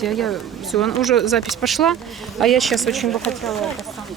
подождите, а я все, уже запись пошла, а я сейчас очень бы хотела это самое.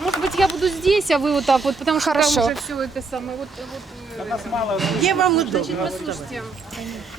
Может быть, я буду здесь, а вы вот так вот, потому что Хорошо. там уже все это самое. Вот, вот, э, Где вам удобно? Значить, послухайте,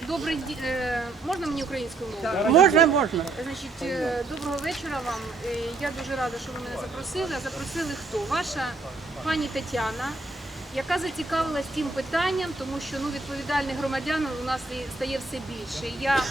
добрий ді- е, можна мені українською мовою? Можна, можна. Значить, е, доброго вечора вам. Е, Я дуже рада, що ви мене запросили. А запросили хто? Ваша пані Тетяна, яка зацікавилась тим питанням, тому що ну, відповідальних громадян у нас і стає все більше. І Я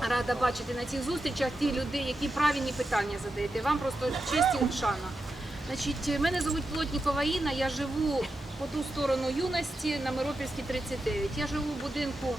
рада бачити на цих зустрічах ті люди, які правильні питання задаєте. Вам просто честь і шана. Значить, мене звуть Плотнікова Інна, я живу по ту сторону юності на Миропільській 39. Я живу в будинку,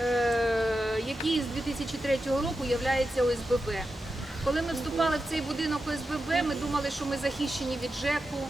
е, який з 2003 року є ОСББ. Коли ми вступали в цей будинок ОСББ, ми думали, що ми захищені від ЖЕКу,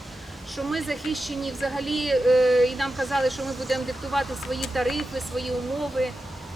що ми захищені взагалі, е, і нам казали, що ми будемо диктувати свої тарифи, свої умови.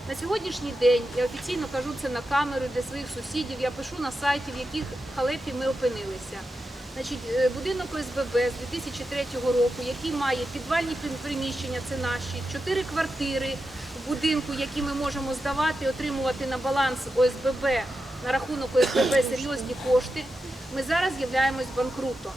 На сьогоднішній день я офіційно кажу це на камеру для своїх сусідів. Я пишу на сайті, в яких халепі ми опинилися. Значить, е, будинок ОСББ з 2003 року, який має підвальні приміщення, це наші, чотири квартири в будинку, які ми можемо здавати, отримувати на баланс ОСББ на рахунок ОСББ серйозні кошти. Ми зараз являємось банкрутом.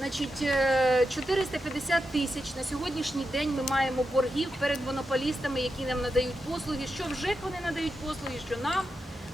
Значить, е, 450 тисяч на сьогоднішній день ми маємо боргів перед монополістами, які нам надають послуги. Що в ЖЕК вони надають послуги, що нам.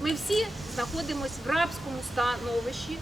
Ми всі знаходимося в рабському становищі.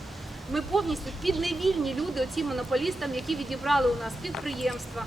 Ми повністю підневільні люди, оці монополістам, які відібрали у нас підприємства,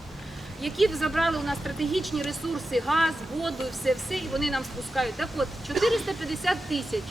які забрали у нас стратегічні ресурси, газ, воду все, все, і вони нам спускають. Так от, 450 тисяч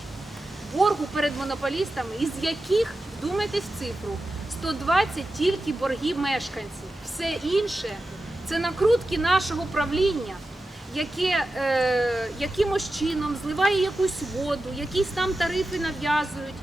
боргу перед монополістами, із яких, вдумайтесь в цифру, 120 тільки борги мешканців. Все інше це накрутки нашого правління, яке е, якимось чином зливає якусь воду, якісь там тарифи нав'язують.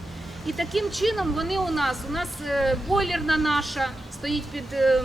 І таким чином вони у нас, у нас е, бойлерна наша стоїть під е,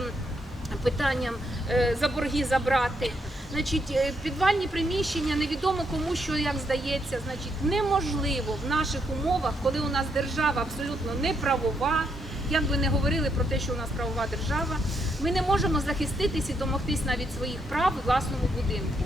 питанням е, за борги забрати. Значить, підвальні приміщення невідомо кому що як здається. Значить, неможливо в наших умовах, коли у нас держава абсолютно не правова, як би не говорили про те, що у нас правова держава, ми не можемо захиститись і домогтись навіть своїх прав у власному будинку.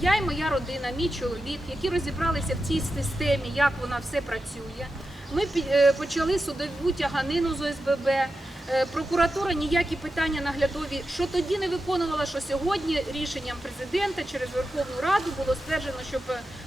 Я і моя родина, мій чоловік, які розібралися в цій системі, як вона все працює. Ми е, почали судову тяганину з ОСББ. Е, Прокуратура ніякі питання наглядові, що тоді не виконувала, що сьогодні рішенням президента через Верховну Раду було стверджено, що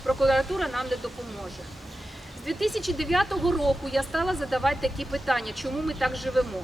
прокуратура нам не допоможе. З 2009 року я стала задавати такі питання, чому ми так живемо.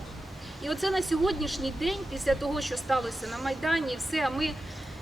І оце на сьогоднішній день, після того, що сталося на Майдані, все, а ми,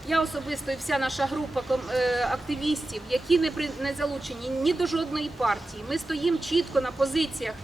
я особисто і вся наша група е, активістів, які не, не залучені ні до жодної партії, ми стоїмо чітко на позиціях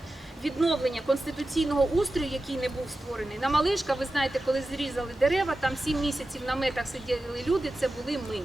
відновлення конституційного устрою, який не був створений. На Малишка, ви знаєте, коли зрізали дерева, там сім місяців на метах сиділи люди, це були ми.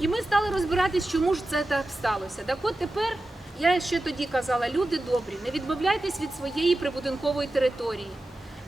І ми стали розбиратись, чому ж це так сталося. Так от тепер я ще тоді казала, люди добрі, не відмовляйтесь від своєї прибудинкової території.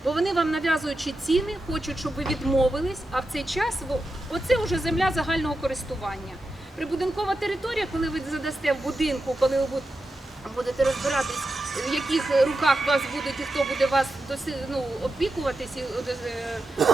Бо вони вам нав'язуючи ціни, хочуть, щоб ви відмовились, а в цей час оце вже земля загального користування. Прибудинкова територія, коли ви задасте в будинку, коли ви будете розбиратись, в яких руках вас будуть і хто буде вас доси- ну, опікуватись і е, е,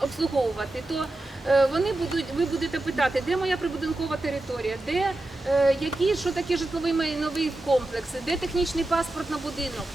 обслуговувати, то е, вони будуть, ви будете питати, де моя прибудинкова територія, де е, які, що таке житловий майновий комплекс, де технічний паспорт на будинок.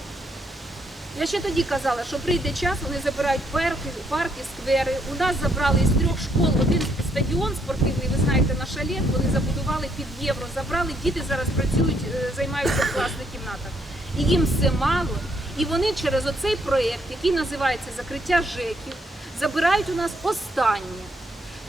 Я ще тоді казала, що прийде час, вони забирають парки, парки, сквери. У нас забрали із трьох школ один стадіон спортивний, ви знаєте, на шалет, вони забудували під євро, забрали, діти зараз працюють, е, займаються в класних кімнатах. І їм все мало. І вони через оцей проєкт, який називається Закриття ЖЕКів, забирають у нас останнє.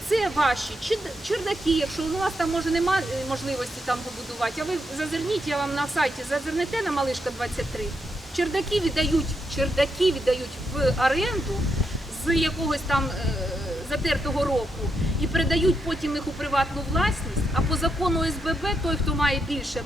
Це ваші чердаки, якщо у вас там може немає можливості там побудувати, а ви зазирніть, я вам на сайті зазирнете на Малишка 23. Чердаки віддають, чердаки віддають в оренду з якогось там е, затертого року і передають потім їх у приватну власність. А по закону СББ той, хто має більше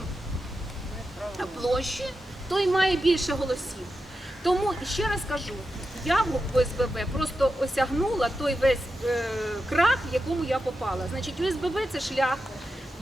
площі, той має більше голосів. Тому ще раз кажу, я в ОСББ просто осягнула той весь е, крах, в якому я попала. Значить, ОСББ це шлях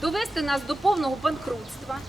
довести нас до повного банкрутства,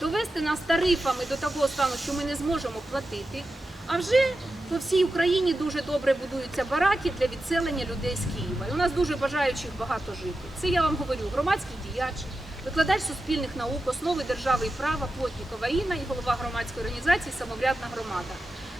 довести нас тарифами до такого стану, що ми не зможемо платити. А вже по всій Україні дуже добре будуються бараки для відселення людей з Києва. І у нас дуже бажаючих багато жити. Це я вам говорю, громадський діяч, викладач суспільних наук, основи держави і права Плотнікова Інна і голова громадської організації Самоврядна громада.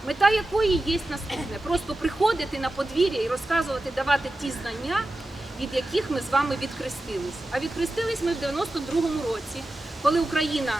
Мета якої є наступне: просто приходити на подвір'я і розказувати, давати ті знання, від яких ми з вами відхрестились. А відхрестились ми в 92-му році, коли Україна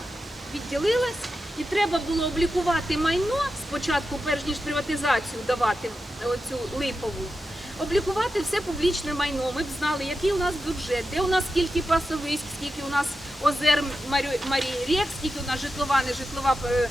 відділилась, і треба було облікувати майно спочатку, перш ніж приватизацію давати оцю липову. Облікувати все публічне майно. Ми б знали, який у нас бюджет, де у нас скільки пасовиськ, скільки у нас озер Марі- Марії Рек, скільки у нас житлова, не житлова е,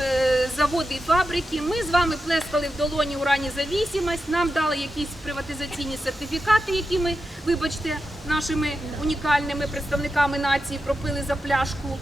е, заводи і фабрики. Ми з вами плескали в долоні урані завісимость, нам дали якісь приватизаційні сертифікати, які ми, вибачте, нашими унікальними представниками нації пропили за пляшку.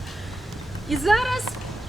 І зараз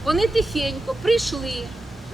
вони тихенько прийшли.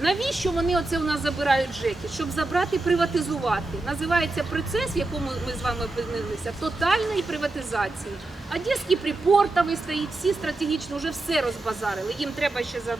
Навіщо вони оце у нас забирають ЖЕКи? Щоб забрати приватизувати. Називається процес, в якому ми з вами опинилися, тотальної приватизації. Одеський припортовий стоїть, всі стратегічно вже все розбазарили. Їм треба ще за,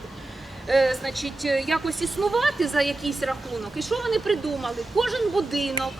е, значить, е, якось існувати за якийсь рахунок. І що вони придумали? Кожен будинок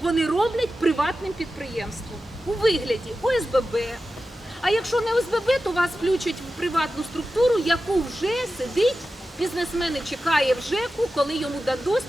вони роблять приватним підприємством у вигляді ОСББ. А якщо не ОСББ, то вас включать в приватну структуру, яку вже сидить, бізнесмени чекає в ЖЕКу, коли йому дадуть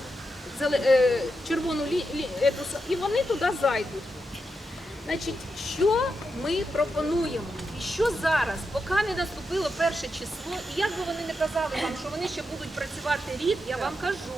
е, червону лі, лі- ету і вони туди зайдуть. Значить, що ми пропонуємо? І що зараз, поки не наступило перше число, і як би вони не казали вам, що вони ще будуть працювати рік, я вам кажу,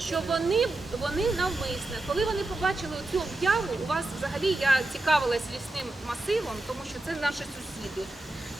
що вони, вони навмисне, коли вони побачили оцю об'яву, у вас взагалі я цікавилась лісним масивом, тому що це наші сусіди.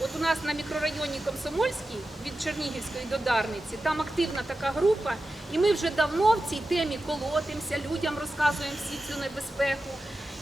От у нас на мікрорайоні Комсомольський від Чернігівської до Дарниці, там активна така група, і ми вже давно в цій темі колотимося, людям розказуємо всі цю небезпеку.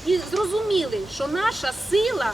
І зрозуміли, що наша сила,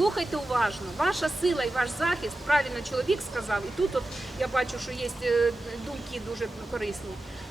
слухайте уважно, ваша сила і ваш захист, правильно чоловік сказав, і тут от я бачу, що є е, думки дуже корисні.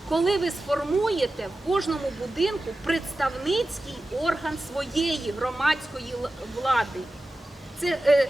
Коли ви сформуєте в кожному будинку представницький орган своєї громадської влади, це е,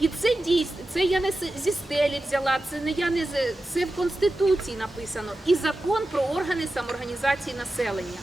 і це дійсно, це я не зі стелі взяла, це не я не це в конституції написано, і закон про органи самоорганізації населення.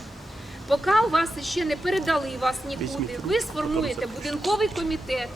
Поки у вас ще не передали вас нікуди, ви сформуєте будинковий комітет.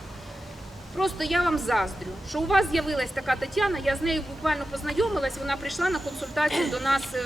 Просто я вам заздрю, що у вас з'явилась така Тетяна. Я з нею буквально познайомилась. Вона прийшла на консультацію до нас е,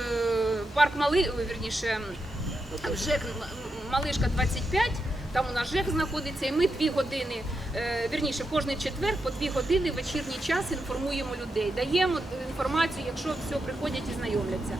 в парк Мали, вірніше, в ЖЕК Малишка 25. Там у нас ЖЕК знаходиться, і ми дві години, е, вірніше, кожний четвер по дві години в вечірній час інформуємо людей, даємо інформацію, якщо все приходять і знайомляться.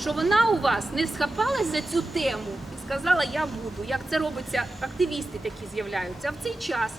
Що вона у вас не схапалась за цю тему і сказала, я буду. Як це робиться, активісти такі з'являються. А в цей час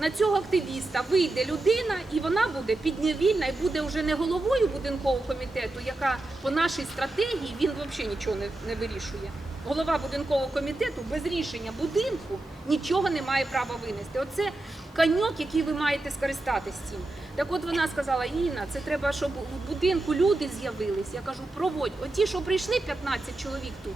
на цього активіста вийде людина, і вона буде підневільна і буде вже не головою будинкового комітету, яка по нашій стратегії він взагалі нічого не, не вирішує. Голова будинкового комітету без рішення будинку нічого не має права винести. Оце каньок, який ви маєте скористатися цим. Так от вона сказала, Інна, це треба, щоб у будинку люди з'явились. Я кажу, проводь. Оті, що прийшли 15 чоловік тут,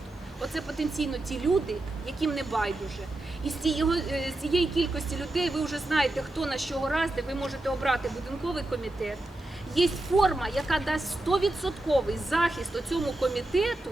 оце потенційно ті люди, яким не байдуже. І з цієї, е, кількості людей ви вже знаєте, хто на що гораздо, ви можете обрати будинковий комітет. Є форма, яка дасть 100% захист цьому комітету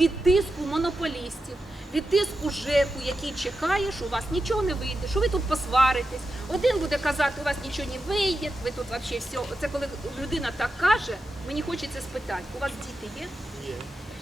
від тиску монополістів, від тиску ЖЕКу, який чекає, що у вас нічого не вийде, що ви тут посваритесь. Один буде казати, у вас нічого не вийде, ви тут взагалі все. Це коли людина так каже, мені хочеться спитати, у вас діти є? Є.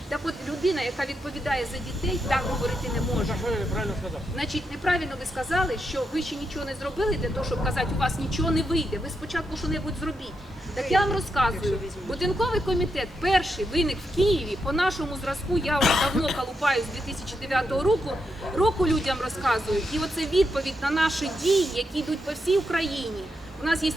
Так от людина, яка відповідає за дітей, так говорити не може. Що я неправильно сказав? Значить, неправильно ви сказали, що ви ще нічого не зробили для того, щоб казати, у вас нічого не вийде. Ви спочатку що-небудь зробіть. Так я вам розказую. Будинковий комітет перший виник в Києві. По нашому зразку я вже давно колупаю з 2009 року. Року людям розказую. І оце відповідь на наші дії, які йдуть по всій Україні. У нас є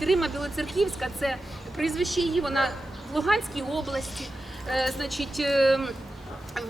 Рима Білоцерківська, це прізвище її, вона в Луганській області. Е, значить, е,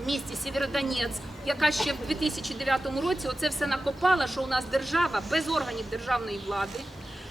в місті Сєвєродонецьк, яка ще в 2009 році оце все накопала, що у нас держава без органів державної влади,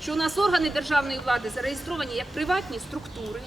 що у нас органи державної влади зареєстровані як приватні структури.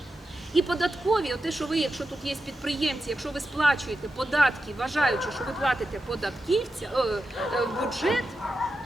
І податкові, те, що ви, якщо тут є підприємці, якщо ви сплачуєте податки, вважаючи, що ви платите податківця е, е, бюджет,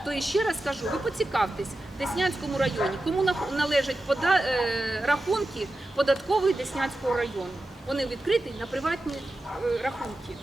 то ще раз кажу, ви поцікавтесь в Деснянському районі, кому належать е, рахунки податкової Деснянського району. Вони відкриті на приватні е, рахунки.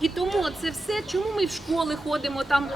І тому це все, чому ми в школи ходимо, там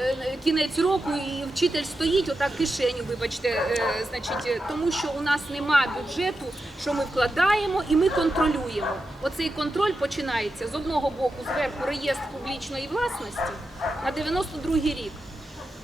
е, кінець року і вчитель стоїть, отак кишеню, вибачте, е, значить, тому що у нас немає бюджету, що ми вкладаємо і ми контролюємо. Оцей контроль починається з одного боку, зверху реєстр публічної власності на 92-й рік.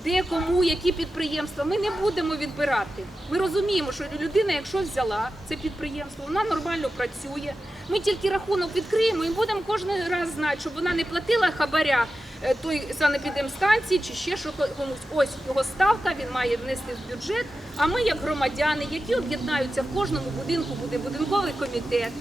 Де кому, які підприємства, ми не будемо відбирати. Ми розуміємо, що людина, якщо взяла це підприємство, вона нормально працює. Ми тільки рахунок відкриємо і будемо кожен раз знати, щоб вона не платила хабаря е, той санепідемстанції чи ще що комусь. Ось його ставка, він має внести в бюджет. А ми, як громадяни, які об'єднаються в кожному будинку, буде будинковий комітет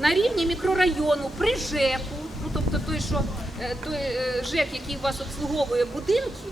на рівні мікрорайону, при ЖЕКу, ну тобто той, що е, той е, ЖЕК, який вас обслуговує будинки.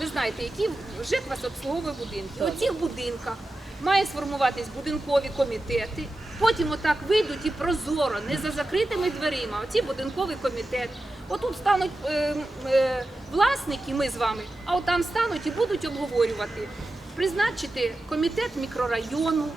Ви знаєте, які ЖЕК вас обслуговує будинки. У цих будинках має сформуватись будинкові комітети. Потім отак вийдуть і прозоро, не за закритими дверима. Оці будинковий комітет. Отут стануть е, е, власники, ми з вами, а от там стануть і будуть обговорювати. Призначити комітет мікрорайону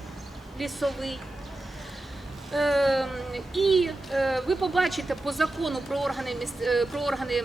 лісовий. Ем, І е, ви побачите по закону про органи е, про органи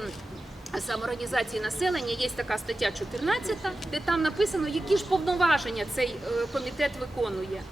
самоорганізації населення є така стаття 14, де там написано, які ж повноваження цей е, комітет виконує.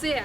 Це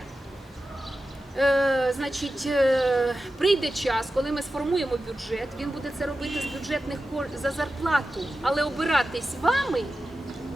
Е, значить, е, прийде час, коли ми сформуємо бюджет, він буде це робити з бюджетних кор- за зарплату, але обиратись вами,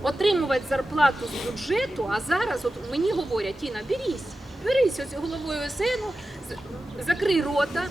отримувати зарплату з бюджету. А зараз, от мені говорять, Тіна, берись, берись ось головою ОСН, з- закрий рота,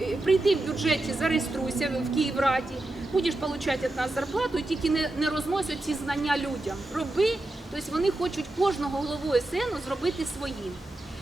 е, прийди в бюджеті, зареєструйся в Київраді, будеш отримати від нас зарплату, і тільки не, не рознось ці знання людям. Роби, тобто вони хочуть кожного голову ОСН зробити своїм.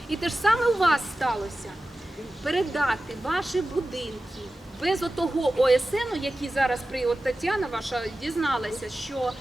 І те ж саме у вас сталося. Передати ваші будинки без отого ОСН, який зараз при от Тетяна ваша дізналася, що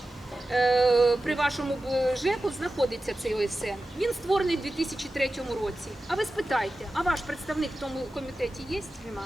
е, при вашому ЖЕКу знаходиться цей ОСН. Він створений у 2003 році. А ви спитайте, а ваш представник в тому комітеті є? Нема?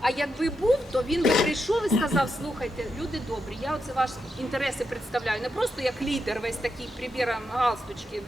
А якби був, то він би прийшов і сказав: слухайте, люди добрі, я оце ваші інтереси представляю. Не просто як лідер, весь такий прибіром галстучки.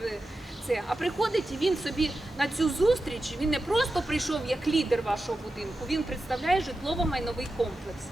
Це, а приходить і він собі на цю зустріч. Він не просто прийшов як лідер вашого будинку, він представляє житлово-майновий комплекс.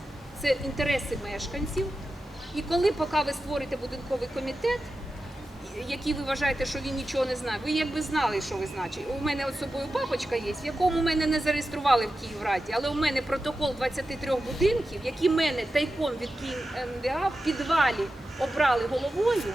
Це інтереси мешканців. І коли поки ви створите будинковий комітет, які ви вважаєте, що він нічого не знає. Ви якби знали, що ви значить. У мене от собою папочка є, в якому мене не зареєстрували в Київраді, але у мене протокол 23 будинків, які мене тайком від КМДА в підвалі обрали головою.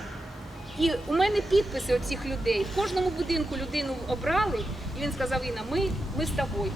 І у мене підписи оцих людей. В кожному будинку людину обрали, і він сказав: Інна, ми, ми з тобою.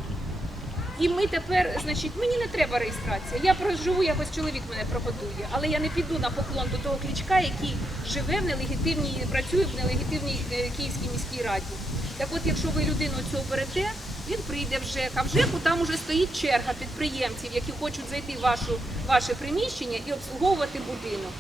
І ми тепер, значить, мені не треба реєстрація. Я проживу, якось чоловік мене прогодує, але я не піду на поклон до того клічка, який живе в нелегітимній, працює в нелегітимній е, Київській міській раді. Так от, якщо ви людину цю оберете, він прийде в ЖЕК, в ЖЕКу там уже стоїть черга підприємців, які хочуть зайти в вашу, ваше приміщення і обслуговувати будинок.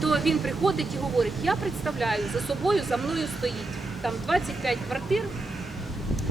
То він приходить і говорить: я представляю за собою, за мною стоїть там 25 квартир,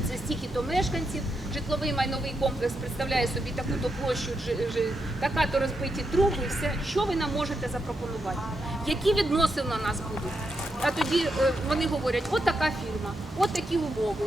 це стільки-то мешканців, житловий майновий комплекс представляє собі таку-то площу, така-то розбиті труби, все. Що ви нам можете запропонувати? Які відносини на нас будуть? А тоді е, вони говорять, от така фірма, от такі умови.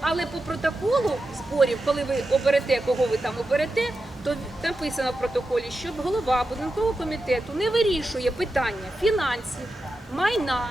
Але по протоколу зборів, коли ви оберете, кого ви там оберете, то написано в протоколі, що голова будинкового комітету не вирішує питання фінансів, майна,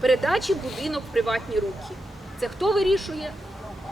передачі будинок в приватні руки. Це хто вирішує?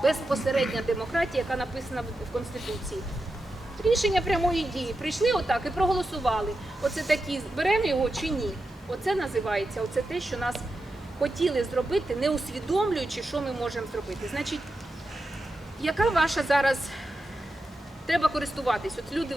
Безпосередня демократія, яка написана в- Конституції. Рішення прямої дії. Прийшли отак і проголосували. Оце такі, беремо його чи ні. Оце називається, оце те, що нас хотіли зробити, не усвідомлюючи, що ми можемо зробити. Значить, яка ваша зараз треба користуватись? От люди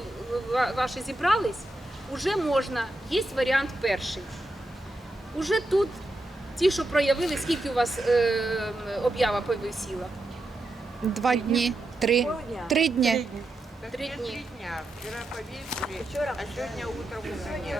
ваші зібрались, уже можна, є варіант перший. Уже тут ті, що проявили, скільки у вас е, об'ява повисіла? Два дні, три, три дні. Три Три дні. дня. Вчера повесили, а сегодня утром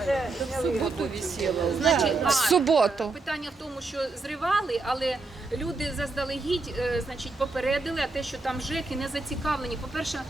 уже. В суботу висела. Значить, В суботу. Питання в тому, що зривали, але люди заздалегідь е, значить, попередили, а те, що там ЖЕКи не зацікавлені. По-перше,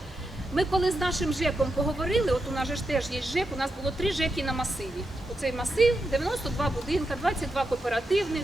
ми коли з нашим ЖЕКом поговорили, от у нас же теж є ЖЕК, у нас було три ЖЕКи на масиві. Оцей масив, 92 будинка, 22 кооперативних,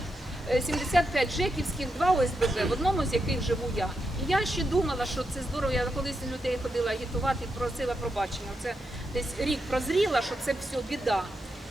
е, 75 жеківських, два ОСББ, в одному з яких живу я. І я ще думала, що це здорово. Я колись людей ходила агітувати просила пробачення. Це десь рік прозріла, що це все біда.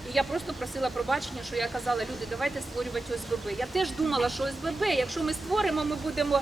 І я просто просила пробачення, що я казала, люди, давайте створювати ОСББ. Я теж думала, що ОСББ, якщо ми створимо, ми будемо е,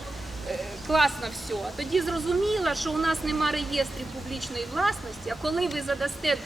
класно все. Тоді зрозуміла, що у нас немає реєстрів публічної власності, а коли ви задасте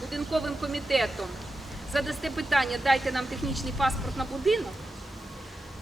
будинковим комітетом, задасте питання, дайте нам технічний паспорт на будинок.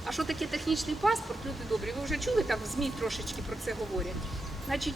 А що таке технічний паспорт, люди добрі? Ви вже чули так в ЗМІ трошечки про це говорять. Значить,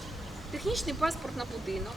технічний паспорт на будинок.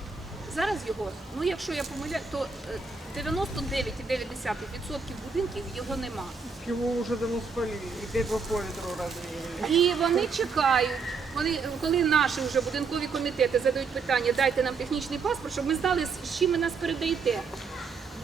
Зараз його, ну якщо я помиляю, то е, 99,9% будинків його нема. Его уже давно спалили, опять по повітру розвіяли. І вони чекають. Вони, коли наші вже будинкові комітети задають питання, дайте нам технічний паспорт, щоб ми знали, з чим ви нас передаєте.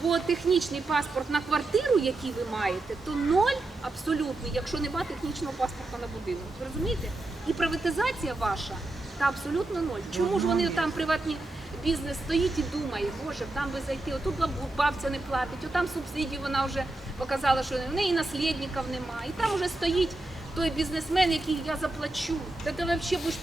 Бо технічний паспорт на квартиру, який ви маєте, то ноль абсолютний, якщо нема технічного паспорта на будинок. Розумієте? І приватизація ваша та абсолютно ноль. Чому ж вони там приватні бізнес стоїть і думає, боже, там би зайти, отут бабця не платить, отам субсидії вона вже показала, що в неї наслідників немає. І там вже стоїть той бізнесмен, який я заплачу. Та ти взагалі будеш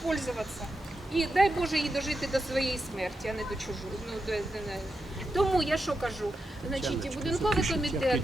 пользуватися. І дай Боже їй дожити до своєї смерті, а не до чужої. Ну, до. Тому я що кажу? Значить, будинковий комітет,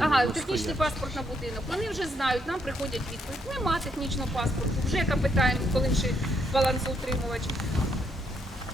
ага, технічний паспорт на будинок. Вони вже знають, нам приходять відповідь. Нема технічного паспорту. Вже питаємо, коли ще балансоутримувач.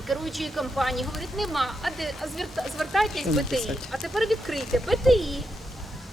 Керуючої компанії говорить, нема. А де а зверта- звертайтесь в БТІ. А тепер відкрийте БТІ.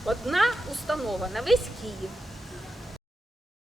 Одна установа на весь Київ.